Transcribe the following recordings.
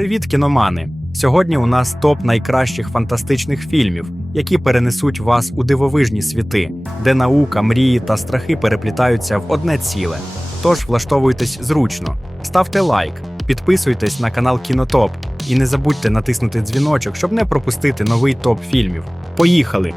Привіт, кіномани! Сьогодні у нас топ найкращих фантастичних фільмів, які перенесуть вас у дивовижні світи, де наука, мрії та страхи переплітаються в одне ціле. Тож влаштовуйтесь зручно, ставте лайк, підписуйтесь на канал Кінотоп і не забудьте натиснути дзвіночок, щоб не пропустити новий топ фільмів. Поїхали!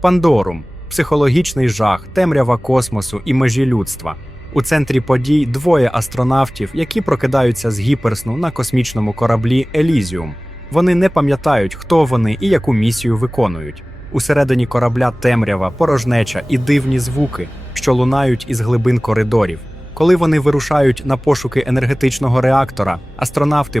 Пандорум психологічний жах, темрява космосу і межі людства. У центрі подій двоє астронавтів, які прокидаються з гіперсну на космічному кораблі Елізіум. Вони не пам'ятають, хто вони і яку місію виконують. Усередині корабля темрява, порожнеча і дивні звуки, що лунають із глибин коридорів. Коли вони вирушають на пошуки енергетичного реактора, астронавти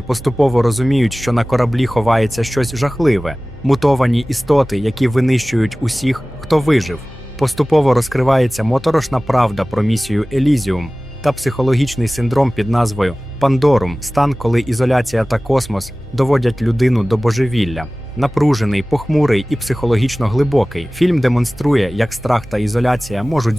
поступово розуміють, що на кораблі ховається щось жахливе, мутовані істоти, які винищують усіх, хто вижив. Поступово розкривається моторошна правда про місію Елізіум та психологічний синдром під назвою Пандорум стан, коли ізоляція та космос доводять людину до божевілля. Напружений, похмурий і психологічно глибокий. Фільм демонструє, як страх та ізоляція можуть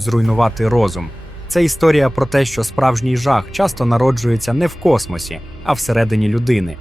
зруйнувати розум. Це історія про те, що справжній жах часто народжується не в космосі, а всередині людини.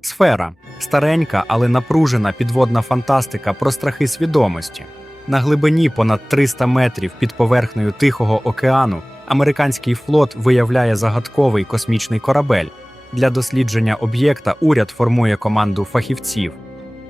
Сфера старенька, але напружена підводна фантастика про страхи свідомості. На глибині понад 300 метрів під поверхнею Тихого океану американський флот виявляє загадковий космічний корабель. Для дослідження об'єкта уряд формує команду фахівців.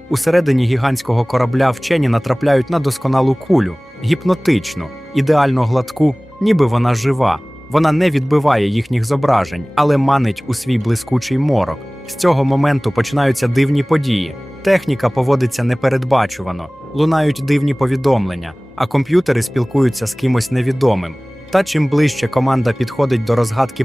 Усередині гігантського корабля вчені натрапляють на досконалу кулю, гіпнотичну, ідеально гладку, ніби вона жива. Вона не відбиває їхніх зображень, але манить у свій блискучий морок. З цього моменту починаються дивні події. Техніка поводиться непередбачувано, лунають дивні повідомлення, а комп'ютери спілкуються з кимось невідомим. Та чим ближче команда підходить до розгадки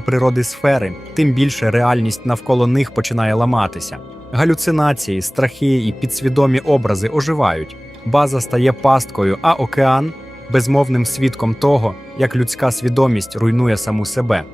природи сфери, тим більше реальність навколо них починає ламатися. Галюцинації, страхи і підсвідомі образи оживають. База стає пасткою, а океан безмовним свідком того, як людська свідомість руйнує саму себе.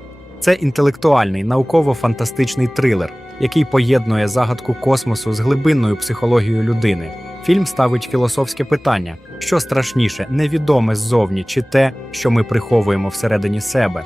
Це інтелектуальний, науково-фантастичний трилер, який поєднує загадку космосу з глибинною психологією людини. Фільм ставить філософське питання: що страшніше, невідоме ззовні, чи те, що ми приховуємо всередині себе.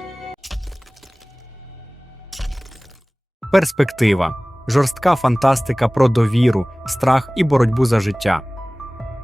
Перспектива жорстка фантастика про довіру, страх і боротьбу за життя.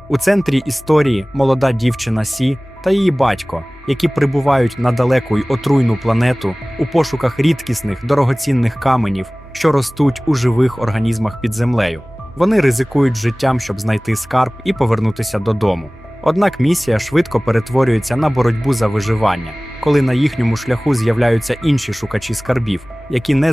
У центрі історії молода дівчина Сі та її батько, які прибувають на далеку й отруйну планету у пошуках рідкісних дорогоцінних каменів, що ростуть у живих організмах під землею. Вони ризикують життям, щоб знайти скарб і повернутися додому. Однак місія швидко перетворюється на боротьбу за виживання, коли на їхньому шляху з'являються інші шукачі скарбів, які не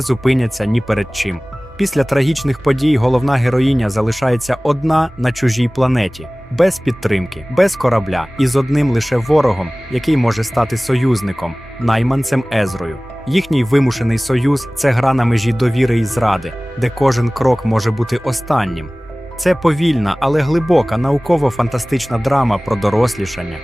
зупиняться ні перед чим. Після трагічних подій головна героїня залишається одна на чужій планеті, без підтримки, без корабля і з одним лише ворогом, який може стати союзником, найманцем Езрою. Їхній вимушений союз це гра на межі довіри і зради, де кожен крок може бути останнім. Це повільна, але глибока науково-фантастична драма про дорослішання,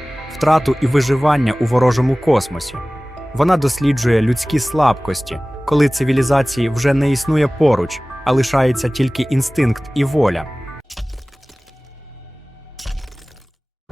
втрату і виживання у ворожому космосі. Вона досліджує людські слабкості, коли цивілізації вже не існує поруч, а лишається тільки інстинкт і воля.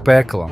Пекло.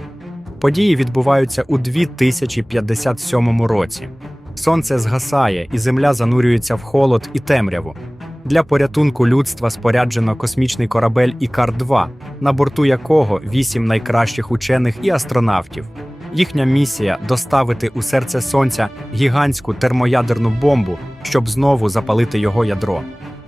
Події відбуваються у 2057 році. Сонце згасає, і земля занурюється в холод і темряву. Для порятунку людства споряджено космічний корабель Ікар-2, на борту якого вісім найкращих учених і астронавтів. Їхня місія доставити у серце сонця гігантську термоядерну бомбу, щоб знову запалити його ядро.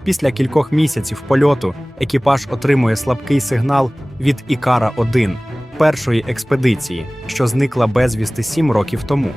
Після кількох місяців польоту екіпаж отримує слабкий сигнал від Ікара 1 першої експедиції, що зникла безвісти сім років тому.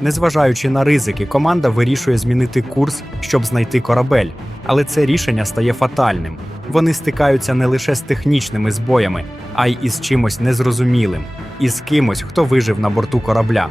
Незважаючи на ризики, команда вирішує змінити курс, щоб знайти корабель, але це рішення стає фатальним. Вони стикаються не лише з технічними збоями, а й із чимось незрозумілим, із кимось, хто вижив на борту корабля.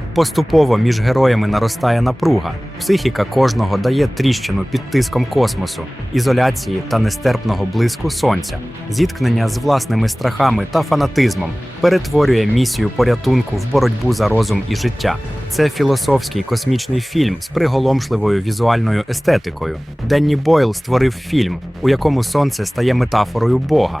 Поступово між героями наростає напруга. Психіка кожного дає тріщину під тиском космосу, ізоляції та нестерпного блиску сонця. Зіткнення з власними страхами та фанатизмом перетворює місію порятунку в боротьбу за розум і життя. Це філософський космічний фільм з приголомшливою візуальною естетикою. Денні Бойл створив фільм, у якому сонце стає метафорою Бога,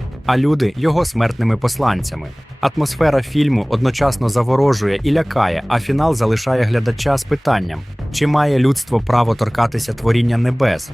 а люди його смертними посланцями. Атмосфера фільму одночасно заворожує і лякає, а фінал залишає глядача з питанням: чи має людство право торкатися творіння небес?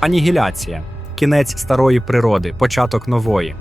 Анігіляція кінець старої природи, початок нової.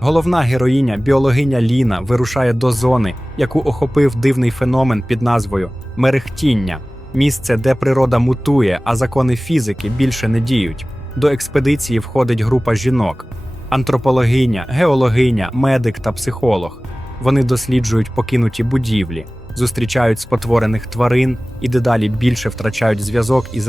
Головна героїня, біологиня Ліна, вирушає до зони, яку охопив дивний феномен під назвою мерехтіння місце, де природа мутує, а закони фізики більше не діють. До експедиції входить група жінок: антропологиня, геологиня, медик та психолог. Вони досліджують покинуті будівлі, зустрічають спотворених тварин і дедалі більше втрачають зв'язок із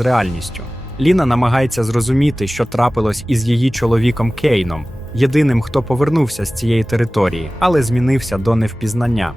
реальністю. Ліна намагається зрозуміти, що трапилось із її чоловіком Кейном, єдиним, хто повернувся з цієї території, але змінився до невпізнання.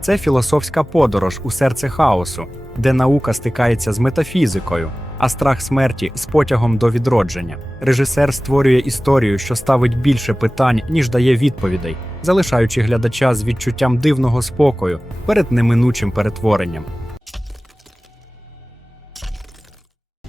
Це філософська подорож у серце хаосу, де наука стикається з метафізикою, а страх смерті з потягом до відродження. Режисер створює історію, що ставить більше питань, ніж дає відповідей, залишаючи глядача з відчуттям дивного спокою перед неминучим перетворенням.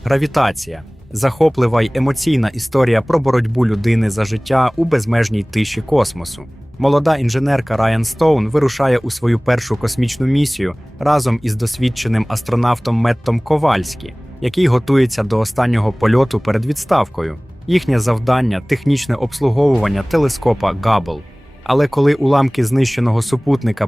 Гравітація захоплива й емоційна історія про боротьбу людини за життя у безмежній тиші космосу. Молода інженерка Райан Стоун вирушає у свою першу космічну місію разом із досвідченим астронавтом Меттом Ковальські, який готується до останнього польоту перед відставкою. Їхнє завдання технічне обслуговування телескопа Габл. Але коли уламки знищеного супутника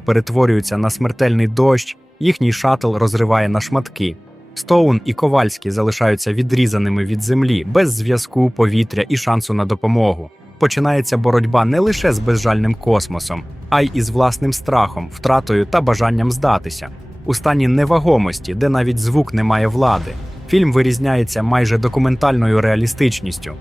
перетворюються на смертельний дощ, їхній шатл розриває на шматки. Стоун і Ковальський залишаються відрізаними від землі без зв'язку, повітря і шансу на допомогу. Починається боротьба не лише з безжальним космосом, а й із власним страхом, втратою та бажанням здатися. У стані невагомості, де навіть звук не має влади. Фільм вирізняється майже документальною реалістичністю,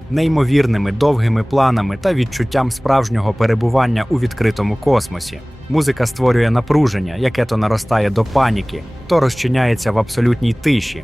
неймовірними довгими планами та відчуттям справжнього перебування у відкритому космосі. Музика створює напруження, яке то наростає до паніки, то розчиняється в абсолютній тиші.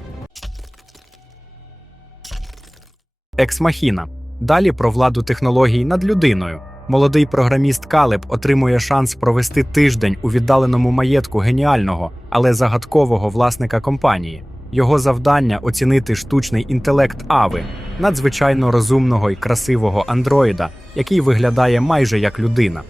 Ексмахіна. Далі про владу технологій над людиною. Молодий програміст Калеб отримує шанс провести тиждень у віддаленому маєтку геніального, але загадкового власника компанії. Його завдання оцінити штучний інтелект Ави, надзвичайно розумного і красивого андроїда, який виглядає майже як людина.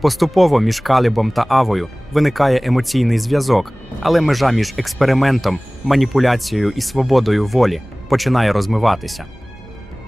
Поступово між Калібом та Авою виникає емоційний зв'язок, але межа між експериментом, маніпуляцією і свободою волі починає розмиватися.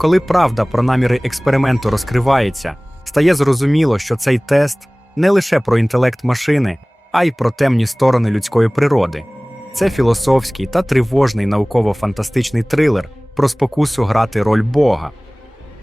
Коли правда про наміри експерименту розкривається, стає зрозуміло, що цей тест не лише про інтелект машини, а й про темні сторони людської природи. Це філософський та тривожний науково-фантастичний трилер про спокусу грати роль Бога.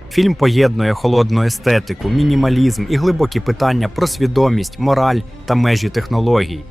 Фільм поєднує холодну естетику, мінімалізм і глибокі питання про свідомість, мораль та межі технологій.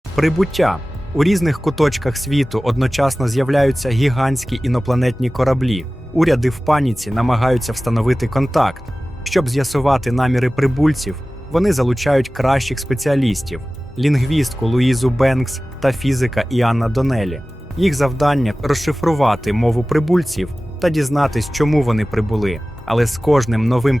Прибуття у різних куточках світу одночасно з'являються гігантські інопланетні кораблі. Уряди в паніці намагаються встановити контакт. Щоб з'ясувати наміри прибульців, вони залучають кращих спеціалістів: лінгвістку Луїзу Бенкс та фізика Іанна Донелі. Їх завдання розшифрувати мову прибульців та дізнатись, чому вони прибули. Але з кожним новим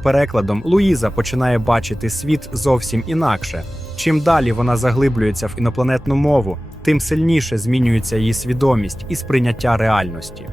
перекладом Луїза починає бачити світ зовсім інакше. Чим далі вона заглиблюється в інопланетну мову, тим сильніше змінюється її свідомість і сприйняття реальності.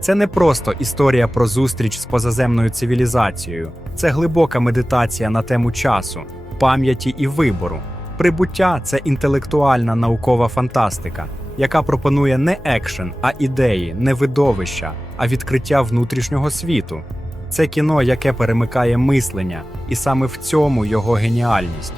Це не просто історія про зустріч з позаземною цивілізацією, це глибока медитація на тему часу, пам'яті і вибору. Прибуття це інтелектуальна наукова фантастика, яка пропонує не екшен, а ідеї, не видовища, а відкриття внутрішнього світу. Це кіно, яке перемикає мислення, і саме в цьому його геніальність.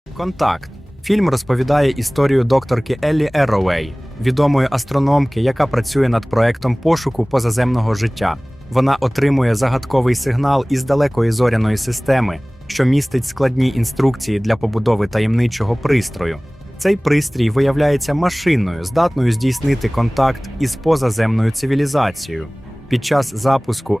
Контакт. Фільм розповідає історію докторки Еллі Ерроуей, відомої астрономки, яка працює над проектом пошуку позаземного життя. Вона отримує загадковий сигнал із далекої зоряної системи, що містить складні інструкції для побудови таємничого пристрою. Цей пристрій виявляється машиною, здатною здійснити контакт із позаземною цивілізацією. Під час запуску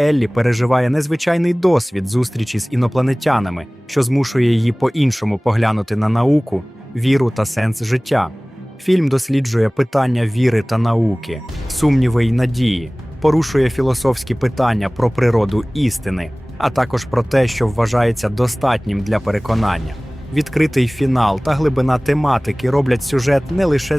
Еллі переживає незвичайний досвід зустрічі з інопланетянами, що змушує її по-іншому поглянути на науку, віру та сенс життя. Фільм досліджує питання віри та науки, сумніви й надії, порушує філософські питання про природу істини, а також про те, що вважається достатнім для переконання. Відкритий фінал та глибина тематики роблять сюжет не лише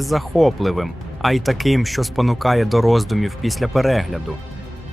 захопливим, а й таким, що спонукає до роздумів після перегляду.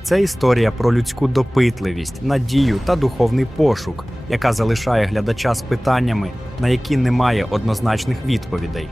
Це історія про людську допитливість, надію та духовний пошук, яка залишає глядача з питаннями, на які немає однозначних відповідей.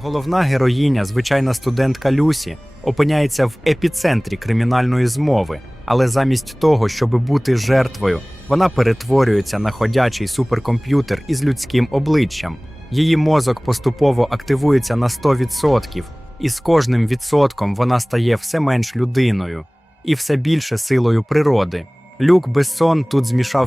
Головна героїня, звичайна студентка Люсі, опиняється в епіцентрі кримінальної змови, але замість того, щоб бути жертвою, вона перетворюється на ходячий суперкомп'ютер із людським обличчям. Її мозок поступово активується на 100%, і з кожним відсотком вона стає все менш людиною і все більше силою природи. Люк Бессон тут змішав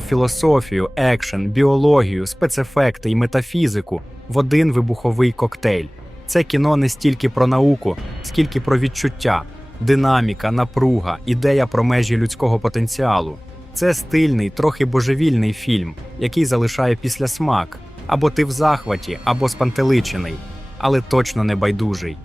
філософію, екшен, біологію, спецефекти і метафізику в один вибуховий коктейль. Це кіно не стільки про науку, скільки про відчуття, динаміка, напруга, ідея про межі людського потенціалу. Це стильний, трохи божевільний фільм, який залишає післясмак. Або ти в захваті, або спантеличений, але точно не байдужий.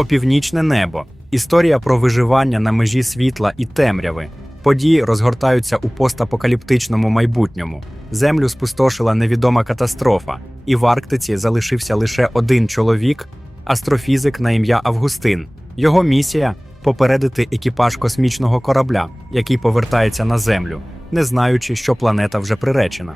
Опівнічне небо. Історія про виживання на межі світла і темряви. Події розгортаються у постапокаліптичному майбутньому. Землю спустошила невідома катастрофа, і в Арктиці залишився лише один чоловік астрофізик на ім'я Августин. Його місія попередити екіпаж космічного корабля, який повертається на Землю, не знаючи, що планета вже приречена.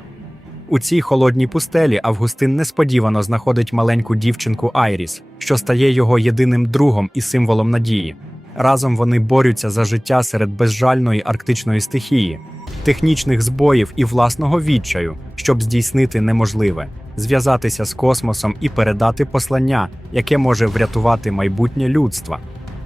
У цій холодній пустелі Августин несподівано знаходить маленьку дівчинку Айріс, що стає його єдиним другом і символом надії. Разом вони борються за життя серед безжальної арктичної стихії, технічних збоїв і власного відчаю, щоб здійснити неможливе зв'язатися з космосом і передати послання, яке може врятувати майбутнє людства.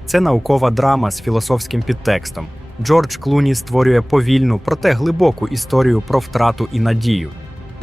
Це наукова драма з філософським підтекстом. Джордж Клуні створює повільну, проте глибоку історію про втрату і надію.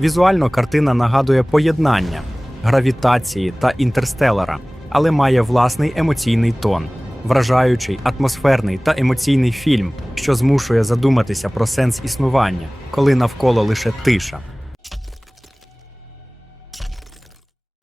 Візуально картина нагадує поєднання гравітації та інтерстелара, але має власний емоційний тон, вражаючий, атмосферний та емоційний фільм, що змушує задуматися про сенс існування, коли навколо лише тиша.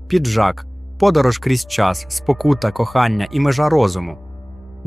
Піджак, подорож крізь час, спокута, кохання і межа розуму.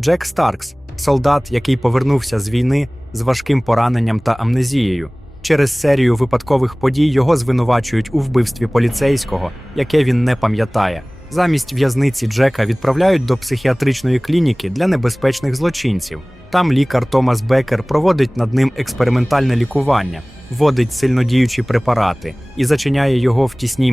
Джек Старкс солдат, який повернувся з війни з важким пораненням та амнезією. Через серію випадкових подій його звинувачують у вбивстві поліцейського, яке він не пам'ятає. Замість в'язниці Джека відправляють до психіатричної клініки для небезпечних злочинців. Там лікар Томас Бекер проводить над ним експериментальне лікування, вводить сильнодіючі препарати і зачиняє його в тісній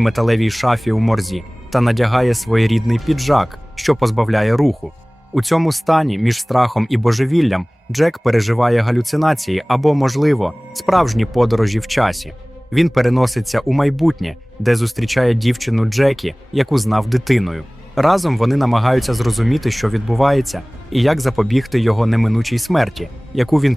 металевій шафі у морзі та надягає своєрідний піджак, що позбавляє руху. У цьому стані між страхом і божевіллям Джек переживає галюцинації або, можливо, справжні подорожі в часі. Він переноситься у майбутнє, де зустрічає дівчину Джекі, яку знав дитиною. Разом вони намагаються зрозуміти, що відбувається, і як запобігти його неминучій смерті, яку він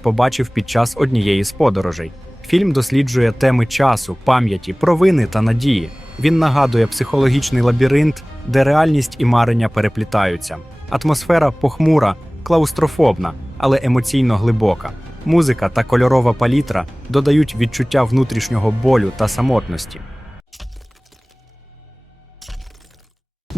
побачив під час однієї з подорожей. Фільм досліджує теми часу, пам'яті, провини та надії. Він нагадує психологічний лабіринт, де реальність і марення переплітаються. Атмосфера похмура, клаустрофобна, але емоційно глибока. Музика та кольорова палітра додають відчуття внутрішнього болю та самотності.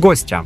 Гостя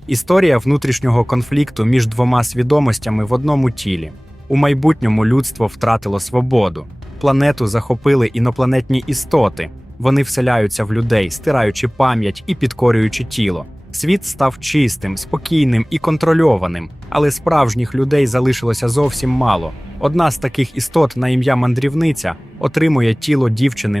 історія внутрішнього конфлікту між двома свідомостями в одному тілі. У майбутньому людство втратило свободу. Планету захопили інопланетні істоти. Вони вселяються в людей, стираючи пам'ять і підкорюючи тіло. Світ став чистим, спокійним і контрольованим, але справжніх людей залишилося зовсім мало. Одна з таких істот на ім'я мандрівниця отримує тіло дівчини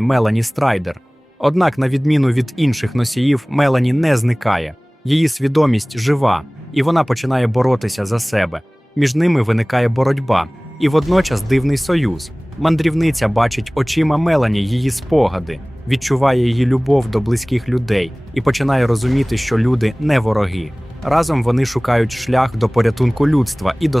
Мелані Страйдер. Однак, на відміну від інших носіїв, Мелані не зникає. Її свідомість жива, і вона починає боротися за себе. Між ними виникає боротьба, і водночас дивний союз. Мандрівниця бачить очима Мелані її спогади, відчуває її любов до близьких людей і починає розуміти, що люди не вороги. Разом вони шукають шлях до порятунку людства і до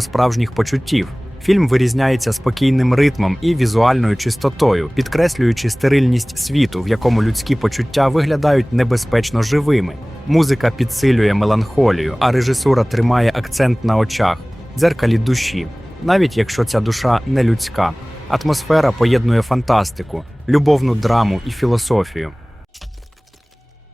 справжніх почуттів. Фільм вирізняється спокійним ритмом і візуальною чистотою, підкреслюючи стерильність світу, в якому людські почуття виглядають небезпечно живими. Музика підсилює меланхолію, а режисура тримає акцент на очах, дзеркалі душі, навіть якщо ця душа не людська. Атмосфера поєднує фантастику, любовну драму і філософію.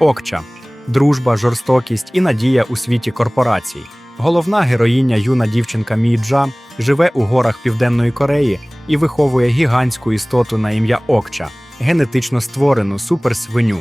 Окча дружба, жорстокість і надія у світі корпорацій. Головна героїня юна дівчинка Міджа живе у горах Південної Кореї і виховує гігантську істоту на ім'я Окча, генетично створену суперсвиню.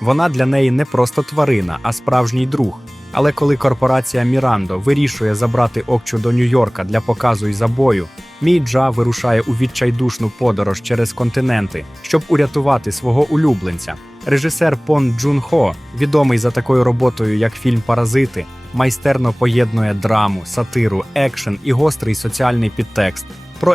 Вона для неї не просто тварина, а справжній друг. Але коли корпорація Мірандо вирішує забрати Окчу до Нью-Йорка для показу і забою, Міджа вирушає у відчайдушну подорож через континенти, щоб урятувати свого улюбленця. Режисер Пон Джун Хо, відомий за такою роботою, як фільм Паразити, майстерно поєднує драму, сатиру, екшен і гострий соціальний підтекст про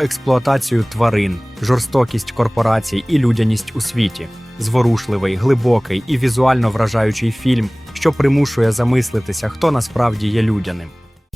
експлуатацію тварин, жорстокість корпорацій і людяність у світі. Зворушливий, глибокий і візуально вражаючий фільм, що примушує замислитися, хто насправді є людяним.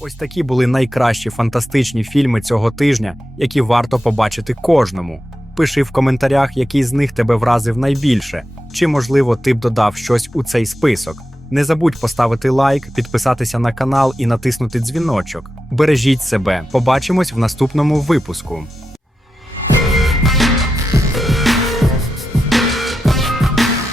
Ось такі були найкращі фантастичні фільми цього тижня, які варто побачити кожному. Пиши в коментарях, який з них тебе вразив найбільше, чи, можливо, ти б додав щось у цей список. Не забудь поставити лайк, підписатися на канал і натиснути дзвіночок. Бережіть себе. Побачимось в наступному випуску.